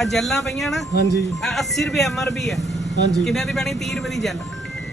ਆ ਜੈਲਾਂ ਪਈਆਂ ਨਾ। ਹਾਂਜੀ। ਆ 80 ਰੁਪਏ ਐਮਆਰਪੀ ਹੈ ਹਾਂਜੀ। ਕਿੰਨੇ ਦੀ ਪੈਣੀ? 30 ਰੁਪਏ ਦੀ ਜੈਲ।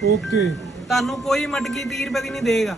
ਓਕੇ। ਤੁਹਾਨੂੰ ਕੋਈ ਮਟਕੀ 30 ਰੁਪਏ ਦੀ ਨਹੀਂ ਦੇਗਾ।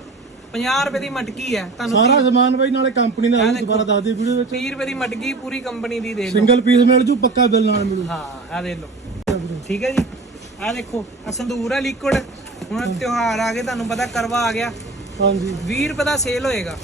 50 ਰੁਪਏ ਦੀ ਮਟਕੀ ਹੈ ਤੁਹਾਨੂੰ ਸਾਰਾ ਸਮਾਨ ਬਾਈ ਨਾਲੇ ਕੰਪਨੀ ਦਾ ਆਊ, ਦੁਬਾਰਾ ਦੱਸ ਦੇ ਵੀਡੀਓ ਵਿੱਚ। 30 ਰੁਪਏ ਦੀ ਮਟਕੀ ਪੂਰੀ ਕੰਪਨੀ ਦੀ ਦੇ ਲਓ ਸਿੰਗਲ ਪੀਸ ਮਿਲ ਜੂ ਪੱਕਾ ਬਿੱਲ ਨਾਲ ਮਿਲੂ। ਹਾਂ ਆ ਦੇ ਲਓ। ਠੀਕ ਹੈ ਜੀ? ਆ ਦੇਖੋ ਆ ਸੰਦੂਰ ਹੈ ਲਿਕੁਇਡ ਹੁਣ ਤਿਉਹਾਰ ਆ ਗਏ ਤੁਹਾਨੂੰ ਪਤਾ ਕਰਵਾ ਆ ਗਿਆ। ਹਾਂਜੀ। 20 ਰੁਪਏ ਦਾ ਸੇਲ ਹੋਏਗਾ।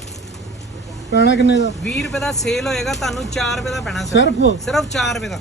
ਪੈਣਾ ਕਿੰਨੇ ਦਾ? 20 ਰੁਪਏ ਦਾ ਸੇਲ ਹੋਏਗਾ ਤੁਹਾਨੂੰ 4 ਰੁਪਏ ਦਾ ਪੈਣਾ ਸਿਰਫ ਸਿਰਫ? ਸਿਰਫ 4 ਰੁਪਏ ਦਾ।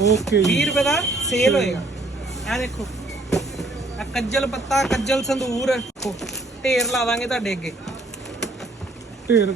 ਓਕੇ 20 ਰੁਪਏ ਦਾ ਸੇਲ ਹੋਏਗਾ। ਇਹ ਦੇਖੋ। ਆ ਕੱਜਲ ਪੱਤਾ ਕੱਜਲ ਦੇਖੋ, ਢੇਰ ਲਾਵਾਂਗੇ ਤੁਹਾਡੇ ਅੱਗੇ। ਢੇਰ।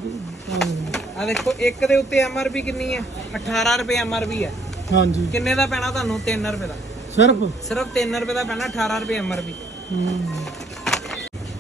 ਆ ਦੇਖੋ ਇੱਕ ਦੇ ਉੱਤੇ ਐਮਆਰਪੀ ਕਿੰਨੀ ਹੈ? 18 ਰੁਪਏ ਐਮਆਰਪੀ ਹੈ। ਹਾਂਜੀ। ਕਿੰਨੇ ਦਾ ਪੈਣਾ ਤੁਹਾਨੂੰ? 3 ਰੁਪਏ ਦਾ। ਸਿਰਫ? ਸਿਰਫ 3 ਰੁਪਏ ਦਾ ਪੈਣਾ 18 ਰੁਪਏ ਐਮਆਰਪੀ ਹਮ,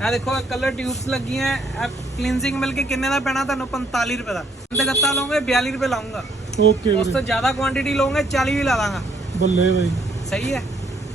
ਆ ਦੇਖੋ ਕਲਰ ਟਿਊਬਸ ਲੱਗੀਆਂ ਆ ਕਲੀਨਜ਼ਿੰਗ ਮਿਲ ਕੇ ਕਿੰਨੇ ਦਾ ਪੈਣਾ? ਤੁਹਾਨੂੰ 45 ਰੁਪਏ ਦਾ। ਤੇ ਗੱਤਾ ਲਓਗੇ 42 ਰੁਪਏ ਲਾਉਂਗਾ। ਓਕੇ ਉਸ ਤੋਂ ਜ਼ਿਆਦਾ ਕੁਆਂਟੀਟੀ ਲਓਗੇ 40 ਵੀ ਲਾ ਦਾਂਗਾ। ਬੱਲੇ ਬਾਈ। ਸਹੀ ਹੈ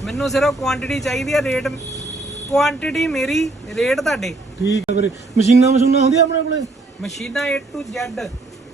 ਮੈਨੂੰ ਸਿਰਫ ਕੁਆਂਟੀਟੀ ਚਾਹੀਦੀ ਹੈ ਰੇਟ ਕੁਆਂਟੀਟੀ ਮੇਰੀ ਰੇਟ ਤੁਹਾਡੇ। ਠੀਕ ਹੈ ਵੀਰੇ। ਮਸ਼ੀਨਾਂ ਮਸ਼ੂਨਾਂ ਹੁੰਦੀਆਂ ਆਪਣੇ ਕੋਲੇ? ਮਸ਼ੀਨਾਂ A to Z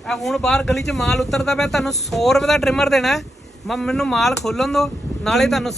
ਆ ਹੁਣ ਬਾਹਰ ਗਲੀ 'ਚ ਮਾਲ ਉਤਰਦਾ ਪਿਆ ਤੁਹਾਨੂੰ 100 ਰੁਪਏ ਦਾ ਟ੍ਰਿਮਰ ਦੇਣਾ ਮੈਂ ਮੈਨੂੰ ਮਾਲ ਖੋਲਣ ਦੋ ਨਾਲੇ ਤੁਹਾਨੂੰ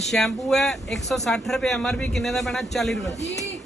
ਸ਼ੈਂਪੂ ਹੈ 160 ਰੁਪਏ ਐਮਆਰਪੀ ਕਿੰਨੇ ਦਾ ਪੈਣਾ? 40 ਰੁਪਏ।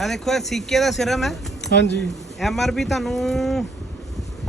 ਆ ਦੇਖੋ ਇਹ ਸੀਕੇ ਦਾ ਸਿਰਮ ਹੈ। ਹਾਂਜੀ। ਐਮਆਰਪੀ ਤੁਹਾਨੂੰ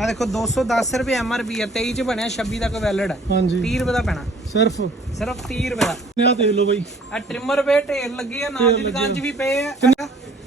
ਆ ਦੇਖੋ 210 ਰੁਪਏ ਐਮਆਰਪੀ ਹੈ। 23 ਚ ਬਣਿਆ 26 ਤੱਕ ਵੈਲਿਡ ਹੈ। ਹਾਂਜੀ। 30 ਰੁਪਏ ਦਾ ਪੈਣਾ। ਸਿਰਫ। ਸਿਰਫ 30 ਰੁਪਏ ਦਾ। ਨਿਆ ਦੇਖ ਲਓ ਬਾਈ। ਆ ਟ੍ਰਿਮਰ ਪਏ ਢੇਰ ਲੱਗੇ ਆ ਨਾਲ ਦੀ ਦੁਕਾਨ 'ਚ ਵੀ ਪਏ ਆ।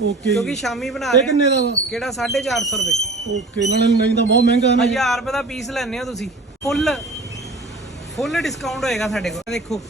ਓਕੇ ਕਿਉਂਕਿ ਸ਼ਾਮੀ ਬਣਾ ਰਹੇ ਆ। ਕਿੰਨੇ ਦਾ ਵਾ? ਕਿਹੜਾ? 450 ਰੁਪਏ। ਓਕੇ ਨਾਲੇ ਨਹੀਂ ਤਾਂ ਬਹੁਤ ਮਹਿੰਗਾ ਨਾ। 1000 ਰੁਪਏ ਦਾ ਪੀਸ ਲੈਣੇ ਹੋ ਤੁਸੀਂ। ਫੁੱਲ ਫੁੱਲ ਡਿਸਕਾਊਂਟ ਹੋਏਗਾ ਸਾਡੇ ਕੋਲ। ਦੇਖੋ।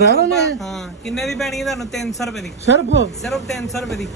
ਨੇ? ਹਾਂ ਕਿੰਨੇ ਦੀ ਪੈਣੀ ਹੈ ਤੁਹਾਨੂੰ? 300 ਰੁਪਏ ਦੀ। ਸਿਰਫ? ਸਿਰਫ 300 ਰੁਪਏ ਦੀ।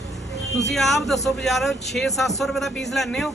ਤੁਸੀਂ ਆਪ ਦੱਸੋ ਬਾਜ਼ਾਰ 6-700 ਰੁਪਏ ਦਾ ਪੀਸ ਲੈਣੇ ਹੋ?